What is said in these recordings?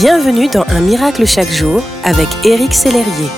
Bienvenue dans Un miracle chaque jour avec Éric Sellerier.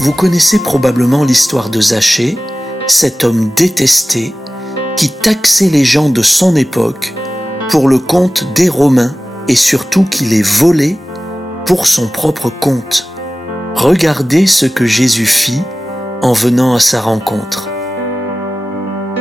Vous connaissez probablement l'histoire de Zachée, cet homme détesté qui taxait les gens de son époque pour le compte des Romains et surtout qui les volait pour son propre compte. Regardez ce que Jésus fit en venant à sa rencontre.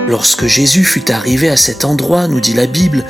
Lorsque Jésus fut arrivé à cet endroit, nous dit la Bible,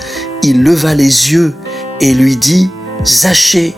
il leva les yeux et lui dit, Zachée,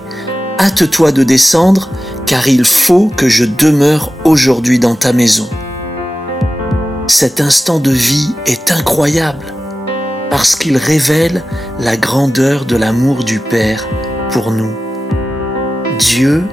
hâte-toi de descendre, car il faut que je demeure aujourd'hui dans ta maison. Cet instant de vie est incroyable parce qu'il révèle la grandeur de l'amour du Père pour nous. Dieu,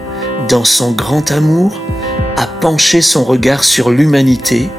dans son grand amour, a penché son regard sur l'humanité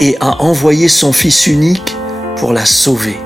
et a envoyé son Fils unique pour la sauver.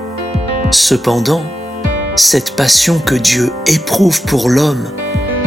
Cependant, cette passion que Dieu éprouve pour l'homme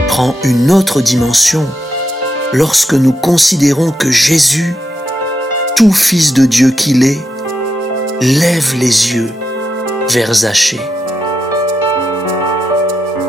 prend une autre dimension lorsque nous considérons que Jésus, tout Fils de Dieu qu'il est, lève les yeux vers Zachée.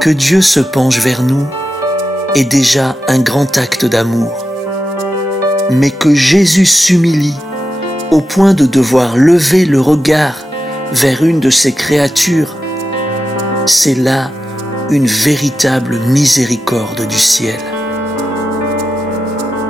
Que Dieu se penche vers nous est déjà un grand acte d'amour, mais que Jésus s'humilie au point de devoir lever le regard vers une de ses créatures, c'est là une véritable miséricorde du ciel.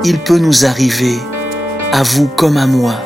Il peut nous arriver, à vous comme à moi,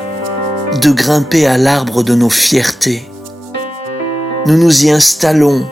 de grimper à l'arbre de nos fiertés. Nous nous y installons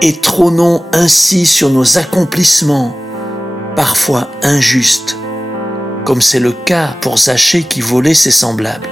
et trônons ainsi sur nos accomplissements, parfois injustes, comme c'est le cas pour Zachée qui volait ses semblables.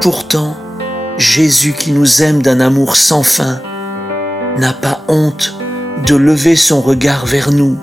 Pourtant, Jésus qui nous aime d'un amour sans fin n'a pas honte de lever son regard vers nous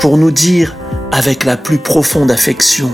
pour nous dire avec la plus profonde affection,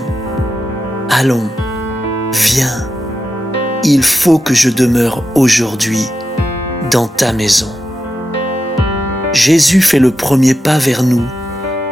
Allons, viens, il faut que je demeure aujourd'hui dans ta maison. Jésus fait le premier pas vers nous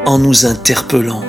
en nous interpellant.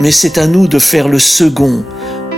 Mais c'est à nous de faire le second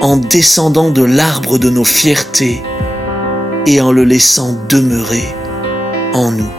en descendant de l'arbre de nos fiertés et en le laissant demeurer nous.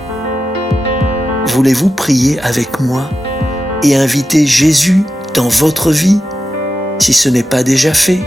Voulez-vous prier avec moi et inviter Jésus dans votre vie si ce n'est pas déjà fait?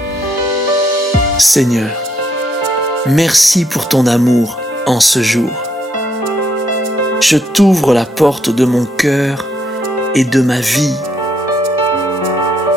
Seigneur, merci pour ton amour en ce jour. Je t'ouvre la porte de mon cœur et de ma vie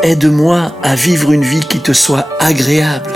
Aide-moi à vivre une vie qui te soit agréable.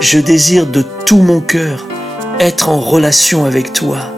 Je désire de tout mon cœur être en relation avec toi.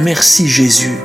Merci Jésus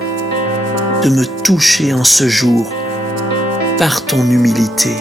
de me toucher en ce jour par ton humilité.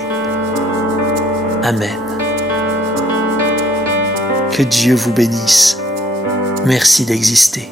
Amen. Que Dieu vous bénisse. Merci d'exister.